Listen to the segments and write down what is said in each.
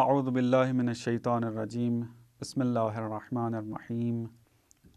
أعوذ بالله من الشيطان الرجيم. بسم الله الرحمن الرحيم.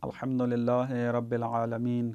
الحمد لله رب العالمين.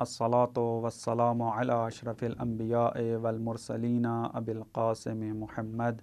الصلاة والسلام على أشرف الأنبياء والمرسلين أبي القاسم محمد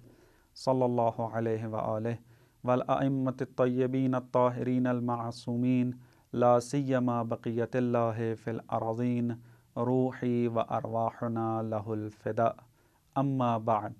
صلى الله عليه وآله والأئمة الطيبين الطاهرين المعصومين لا سيما بقية الله في الأراضين روحي وأرواحنا له الفداء. أما بعد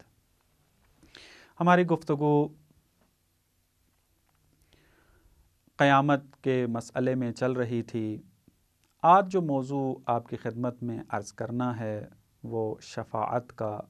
ہماری گفتگو قیامت کے مسئلے میں چل رہی تھی۔ آج جو موضوع آپ کی خدمت میں عرض کرنا ہے، وہ شفاعت کا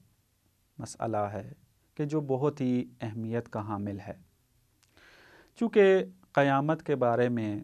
مسئلہ ہے کہ جو بہت ہی اہمیت کا حامل ہے۔ چونکہ قیامت کے بارے میں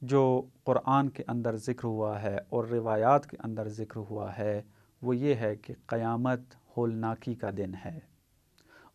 جو قرآن کے اندر ذکر ہوا ہے اور روایات کے اندر ذکر ہوا ہے، وہ یہ ہے کہ قیامت ہولناکی کا دن ہے۔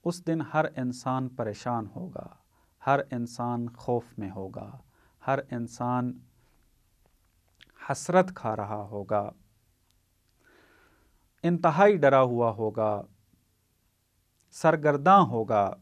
اس دن ہر انسان پریشان ہوگا، ہر انسان خوف میں ہوگا، ہر انسان حسرت کھا رہا ہوگا۔ انتہائی ڈرا ہوا ہوگا، سرگرداں ہوگا۔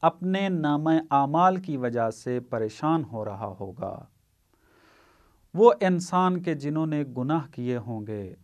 اپنے نام اعمال کی وجہ سے پریشان ہو رہا ہوگا۔ وہ انسان کے جنہوں نے گناہ کیے ہوں گے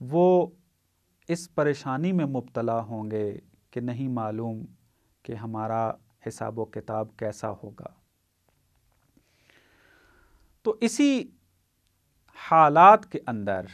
وہ اس پریشانی میں مبتلا ہوں گے کہ نہیں معلوم کہ ہمارا حساب و کتاب کیسا ہوگا۔ تو اسی حالات کے اندر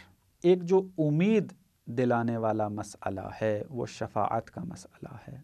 ایک جو امید دلانے والا مسئلہ ہے، وہ شفاعت کا مسئلہ ہے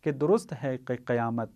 کہ درست ہے کہ قیامت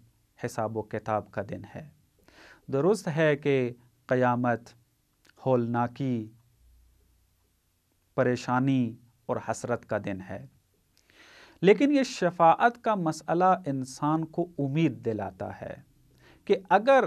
حساب و کتاب کا دن ہے۔ درست ہے کہ قیامت ہولناکی پریشانی اور حسرت کا دن ہے۔ لیکن یہ شفاعت کا مسئلہ انسان کو امید دلاتا ہے کہ اگر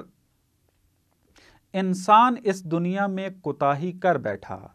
انسان اس دنیا میں کوتاہی کر بیٹھا،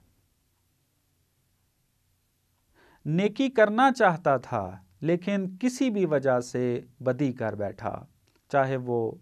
نیکی کرنا چاہتا تھا، لیکن کسی بھی وجہ سے بدی کر بیٹھا، چاہے وہ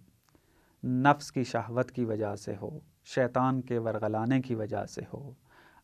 نفس کی شہوت کی وجہ سے ہو، شیطان کے ورغلانے کی وجہ سے ہو۔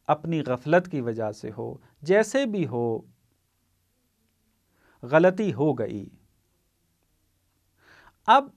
اپنی غفلت کی وجہ سے ہو، جیسے بھی ہو، غلطی ہو گئی۔ اب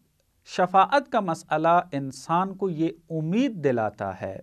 شفاعت کا مسئلہ انسان کو یہ امید دلاتا ہے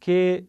کہ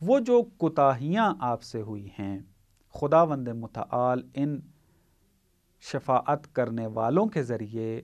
وہ جو کوتاہیاں آپ سے ہوئی ہیں خدا وند متعال ان شفاعت کرنے والوں کے ذریعے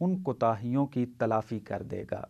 ان کوتاہیوں کی تلافی کر دے گا۔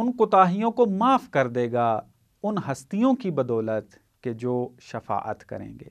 ان کوتاہیوں کو معاف کر دے گا ان ہستیوں کی بدولت کہ جو شفاعت کریں گے۔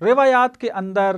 روایات کے اندر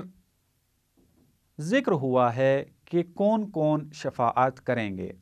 ذکر ہوا ہے کہ کون کون شفاعت کریں گے۔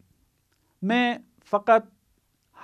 میں فقط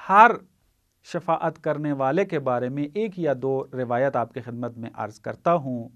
ہر شفاعت کرنے والے کے بارے میں ایک یا دو روایت آپ کی خدمت میں عرض کرتا ہوں،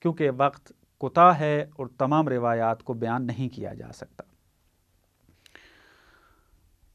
کیونکہ وقت کتا ہے اور تمام روایات کو بیان نہیں کیا جا سکتا۔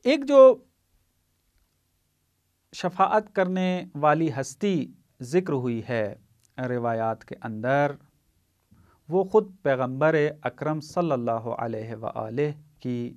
ایک جو شفاعت کرنے والی ہستی ذکر ہوئی ہے روایات کے اندر، وہ خود پیغمبر اکرم صلی اللہ علیہ وآلہ کی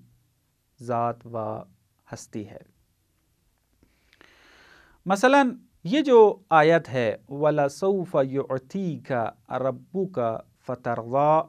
ذات و ہستی ہے۔ مثلا یہ جو آیت ہے، وَلَسَوْفَ يُعْتِيكَ رَبُّكَ فتروا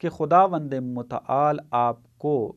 کہ خدا وند متعال آپ کو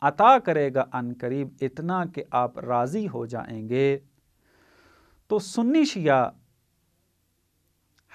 عطا کرے گا ان قریب اتنا کہ آپ راضی ہو جائیں گے۔ تو سنی شیعہ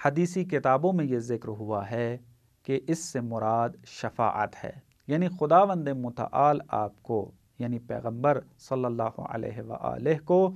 حدیثی کتابوں میں یہ ذکر ہوا ہے کہ اس سے مراد شفاعت ہے۔ یعنی خدا وند متعال آپ کو یعنی پیغمبر صلی اللہ علیہ وآلہ کو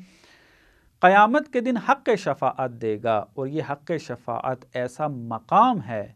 قیامت کے دن حق شفاعت دے گا۔ اور یہ حق شفاعت ایسا مقام ہے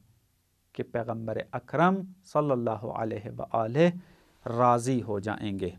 کہ پیغمبر اکرم صلی اللہ علیہ وآلہ راضی ہو جائیں گے۔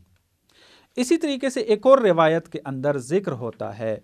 اسی طریقے سے ایک اور روایت کے اندر ذکر ہوتا ہے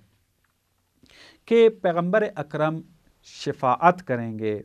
کہ پیغمبر اکرم شفاعت کریں گے۔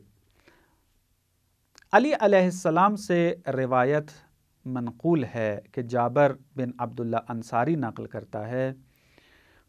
علی علیہ السلام سے روایت منقول ہے کہ جابر بن عبداللہ انصاری نقل کرتا ہے۔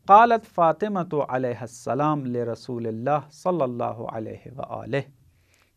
قالت فاطمہ علیہ السلام لرسول اللہ صلی اللہ علیہ وآلہ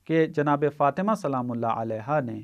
کہ جناب فاطمہ سلام اللہ علیہ نے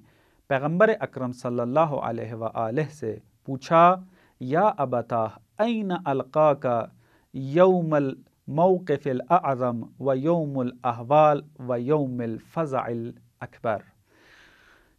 پیغمبر اکرم صلی اللہ علیہ وآلہ سے پوچھا، یا ابتا، این القا کا یوم الموقف الاعظم و یوم الاحوال و یوم الفضع الاکبر؟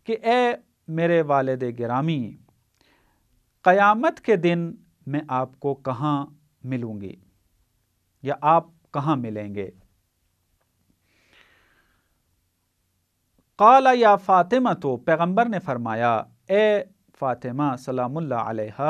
کہ اے میرے والد گرامی، قیامت کے دن میں آپ کو کہاں ملوں گی؟ یا آپ کہاں ملیں گے؟ قال یا فاطمہ تو پیغمبر نے فرمایا، اے فاطمہ سلام اللہ علیہ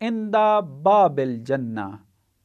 اندا باب الجنہ،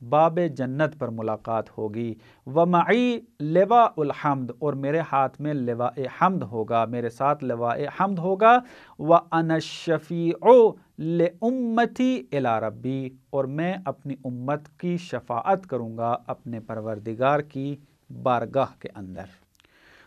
باب جنت پر ملاقات ہوگی، و معی لوا الحمد، اور میرے ہاتھ میں لوا حمد ہوگا، میرے ساتھ لوا حمد ہوگا، و انشفی او لمتی الا ربی، اور میں اپنی امت کی شفاعت کروں گا اپنے پروردگار کی بارگاہ کے اندر۔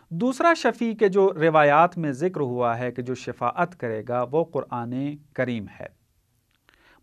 دوسرا شفیع کے جو روایات میں ذکر ہوا ہے کہ جو شفاعت کرے گا، وہ قرآن کریم ہے۔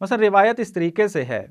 مثلا روایت اس طریقے سے ہے۔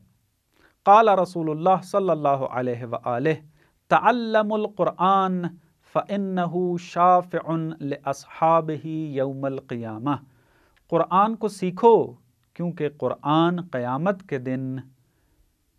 قال رسول اللہ صلی اللہ علیہ وآلہ، تعلم القرآن فإنه شافع لأصحابه یوم القیامہ۔ قرآن کو سیکھو، کیونکہ قرآن قیامت کے دن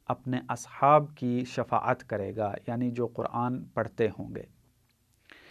اپنے اصحاب کی شفاعت کرے گا یعنی جو قرآن پڑھتے ہوں گے۔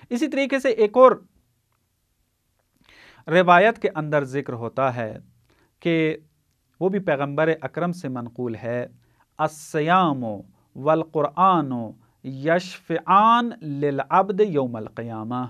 اسی طریقے سے ایک اور روایت کے اندر ذکر ہوتا ہے کہ وہ بھی پیغمبر اکرم سے منقول ہے السیام والقرآن یشفعان للعبد یوم القیامہ،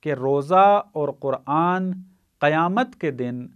کہ روزہ اور قرآن قیامت کے دن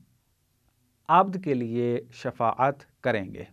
عبد کے لیے شفاعت کریں گے۔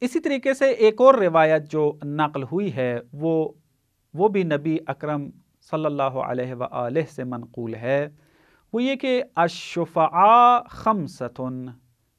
اسی طریقے سے ایک اور روایت جو نقل ہوئی ہے، وہ وہ بھی نبی اکرم صلی اللہ علیہ وآلہ سے منقول ہے۔ وہ یہ کہ اشفعاء خمستن،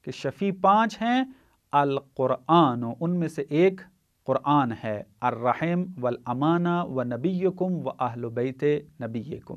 کہ شفیع پانچ ہیں، القرآن، ان میں سے ایک قرآن ہے۔ الرحم والامانہ و نبیکم و اہل بیت نبیکم۔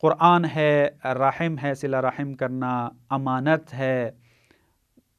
قرآن ہے، رحم ہے، صلہ رحم کرنا، امانت ہے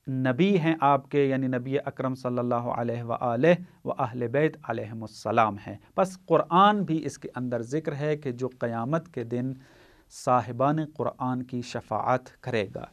نبی ہیں آپ کے یعنی نبی اکرم صلی اللہ علیہ وآلہ و اہل بیت علیہ السلام ہے بس قرآن بھی اس کے اندر ذکر ہے کہ جو قیامت کے دن صاحبان قرآن کی شفاعت کرے گا۔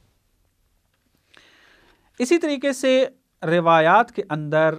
اسی طریقے سے روایات کے اندر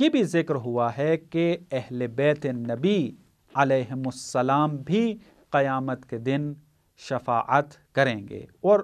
یہ بھی ذکر ہوا ہے کہ اہل بیت نبی علیہ السلام بھی قیامت کے دن شفاعت کریں گے اور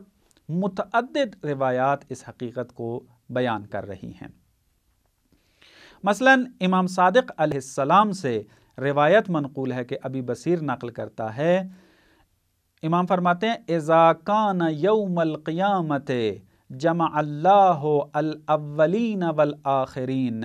متعدد روایات اس حقیقت کو بیان کر رہی ہیں۔ مثلا امام صادق علیہ السلام سے روایت منقول ہے کہ ابھی بصیر نقل کرتا ہے، امام فرماتے ہیں، اذا کان یوم القیامت جمع اللہ الاولین والآخرین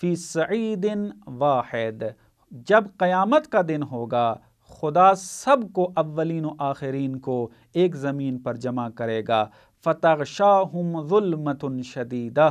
فی سعید واحد، جب قیامت کا دن ہوگا خدا سب کو اولین و آخرین کو ایک زمین پر جمع کرے گا۔ فتح شاہم ظلمت شدیدہ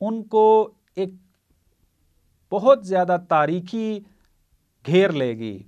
ان کو ایک بہت زیادہ تاریخی گھیر لے گی۔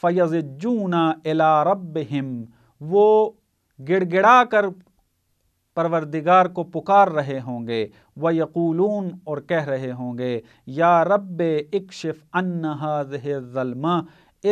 فیض جونا الا رب وہ گڑ گڑا کر پروردگار کو پکار رہے ہوں گے۔ وہ یقولون اور کہہ رہے ہوں گے، یا رب، اکشف انہا ظلمہ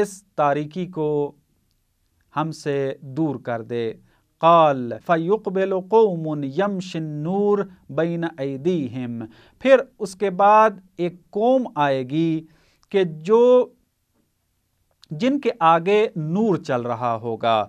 اس تاریکی کو ہم سے دور کر دے۔ قال، فیقبل قوم یمش النور بین ایدیہم۔ پھر اس کے بعد ایک قوم آئے گی کہ جو جن کے آگے نور چل رہا ہوگا۔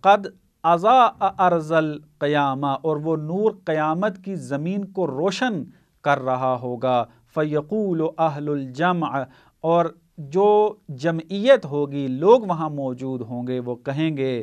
قد ازا ارزل قیامہ اور وہ نور قیامت کی زمین کو روشن کر رہا ہوگا۔ فیقول اہل الجمع، اور جو جمعیت ہوگی، لوگ وہاں موجود ہوں گے، وہ کہیں گے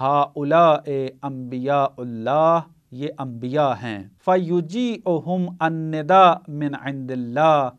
ہا الا اے امبیا اللہ، یہ انبیاء ہیں۔ فیوجی اوہم اندا من عند اللہ۔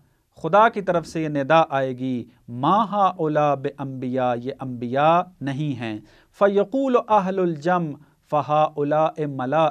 خدا کی طرف سے یہ ندا آئے گی۔ ماہا اولا بے امبیا یہ انبیاء نہیں ہیں۔ فیقول اہل الجم فہا اولا ملا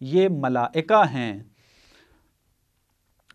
یہ ملائکہ ہیں۔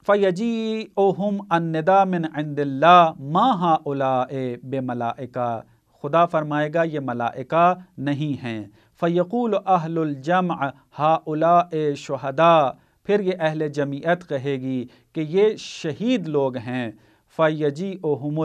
فیجی اوہم اندا من عند اللہ ماہا اولا بے ملائکہ خدا فرمائے گا، یہ ملائکہ نہیں ہیں۔ فیقول اہل الجمع ہا اولا شہدا، پھر یہ اہل جمعیت کہے گی کہ یہ شہید لوگ ہیں۔ فیجی اوہم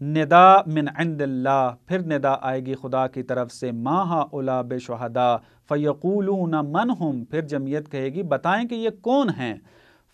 ندا من عند اللہ، پھر ندا آئے گی خدا کی طرف سے ماہا اولا بے شہدا فیقولون من ہم؟ پھر جمعیت کہے گی، بتائیں کہ یہ کون ہیں؟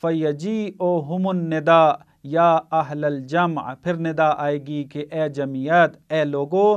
فیجی او ہم الندا یا اہل الجمع، پھر ندا آئے گی کہ اے جمعیت، اے لوگو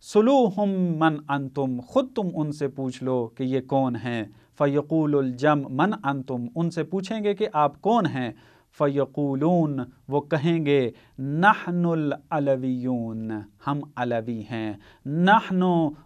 سلو ہم من انتم، خود تم ان سے پوچھ لو کہ یہ کون ہیں۔ فیقول الجم من انتم، ان سے پوچھیں گے کہ آپ کون ہیں۔ فیقولون وہ کہیں گے، نحن العلویون ہم علوی ہیں۔ نحن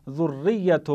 ذریت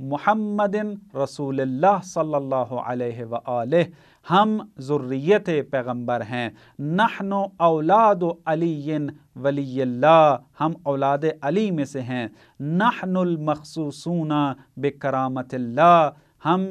محمد رسول اللہ صلی اللہ علیہ وآلہ ہم ذریت پیغمبر ہیں نحن اولاد علی ولی اللہ ہم اولاد علی میں سے ہیں نحن المخصوصون بکرامت اللہ ہم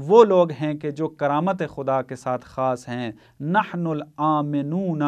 وہ لوگ ہیں کہ جو کرامت خدا کے ساتھ خاص ہیں نحن العامنون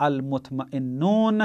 المطمئنون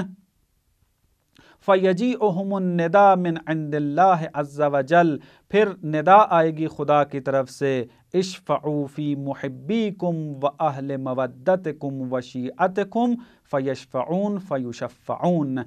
فیجی احم الندا من عند اللہ عز و جل پھر ندا آئے گی خدا کی طرف سے۔ اشفعو فی محبی کم و اہل مودت کم و شیعت کم فیشفعون فیشفعون۔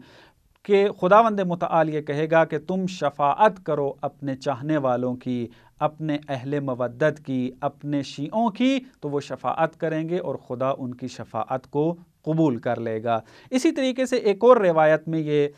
کہ خدا وند متعال یہ کہے گا کہ تم شفاعت کرو اپنے چاہنے والوں کی، اپنے اہل مودت کی، اپنے شیعوں کی، تو وہ شفاعت کریں گے اور خدا ان کی شفاعت کو قبول کر لے گا۔ اسی طریقے سے ایک اور روایت میں یہ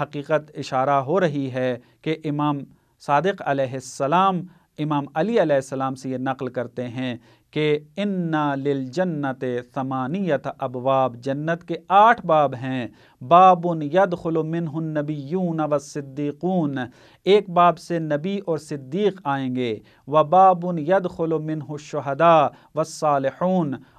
حقیقت اشارہ ہو رہی ہے کہ امام صادق علیہ السلام، امام علی علیہ السلام سے یہ نقل کرتے ہیں کہ انا للجنت ثمانیت ابواب جنت کے آٹھ باب ہیں۔ باب یدخل منہ النبیون والصدیقون، ایک باب سے نبی اور صدیق آئیں گے۔ و باب یدخل منہ الشہداء والصالحون،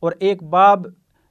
اور ایک باب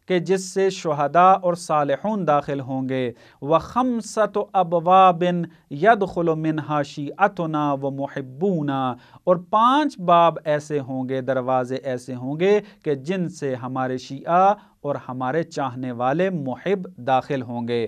کہ جس سے شہداء اور صالحون داخل ہوں گے۔ و خمسط ابوابن ید خلو منہاشی اتنا و محبونا اور پانچ باب ایسے ہوں گے، دروازے ایسے ہوں گے کہ جن سے ہمارے شیعہ اور ہمارے چاہنے والے محب داخل ہوں گے۔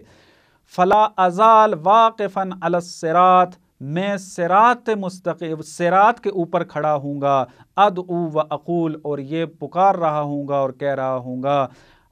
فلا ازال واقفاً السرات میں سرات مستقب سرات کے اوپر کھڑا ہوں گا۔ اد او و اقول اور یہ پکار رہا ہوں گا اور کہہ رہا ہوں گا۔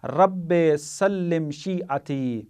رب سلم شیعتی۔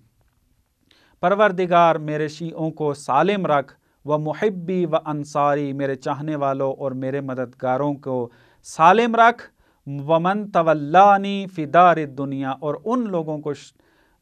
پروردگار میرے شیعوں کو سالم رکھ و محبی و انصاری میرے چاہنے والوں اور میرے مددگاروں کو سالم رکھ۔ ومن طولانی فدار دنیا اور ان لوگوں کو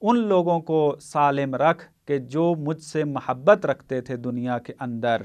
ان لوگوں کو سالم رکھ کہ جو مجھ سے محبت رکھتے تھے دنیا کے اندر۔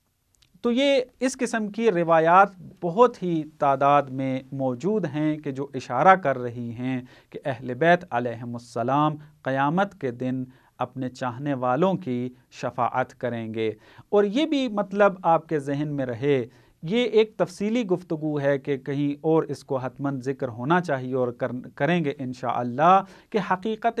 تو یہ اس قسم کی روایات بہت ہی تعداد میں موجود ہیں کہ جو اشارہ کر رہی ہیں کہ اہل بیت علیہم السلام قیامت کے دن اپنے چاہنے والوں کی شفاعت کریں گے۔ اور یہ بھی مطلب آپ کے ذہن میں رہے، یہ ایک تفصیلی گفتگو ہے کہ کہیں اور اس کو حتمند ذکر ہونا چاہیے اور کریں گے انشاءاللہ کہ حقیقت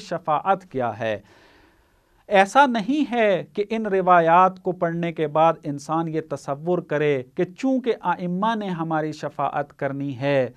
شفاعت کیا ہے۔ ایسا نہیں ہے کہ ان روایات کو پڑھنے کے بعد انسان یہ تصور کرے کہ چونکہ آئمہ نے ہماری شفاعت کرنی ہے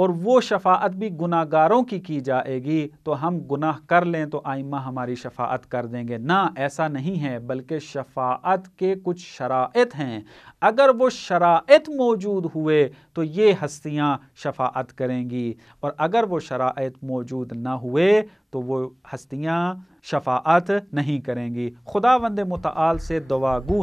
اور وہ شفاعت بھی گناہ گاروں کی کی جائے گی، تو ہم گناہ کر لیں تو آئمہ ہماری شفاعت کر دیں گے۔ نہ، ایسا نہیں ہے، بلکہ شفاعت کے کچھ شرائط ہیں۔ اگر وہ شرائط موجود ہوئے تو یہ ہستیاں شفاعت کریں گی۔ اور اگر وہ شرائط موجود نہ ہوئے تو وہ ہستیاں شفاعت نہیں کریں گی۔ خدا وند متعال سے دعا گو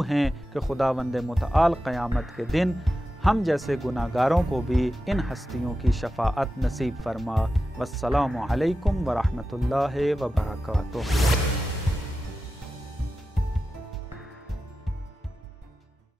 ہیں کہ خدا وند متعال قیامت کے دن ہم جیسے گناہ گاروں کو بھی ان ہستیوں کی شفاعت نصیب فرما۔ والسلام علیکم ورحمۃ اللہ وبرکاتہ۔